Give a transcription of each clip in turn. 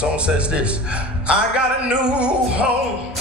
song says this I got a new home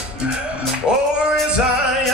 over in Zion.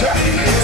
Música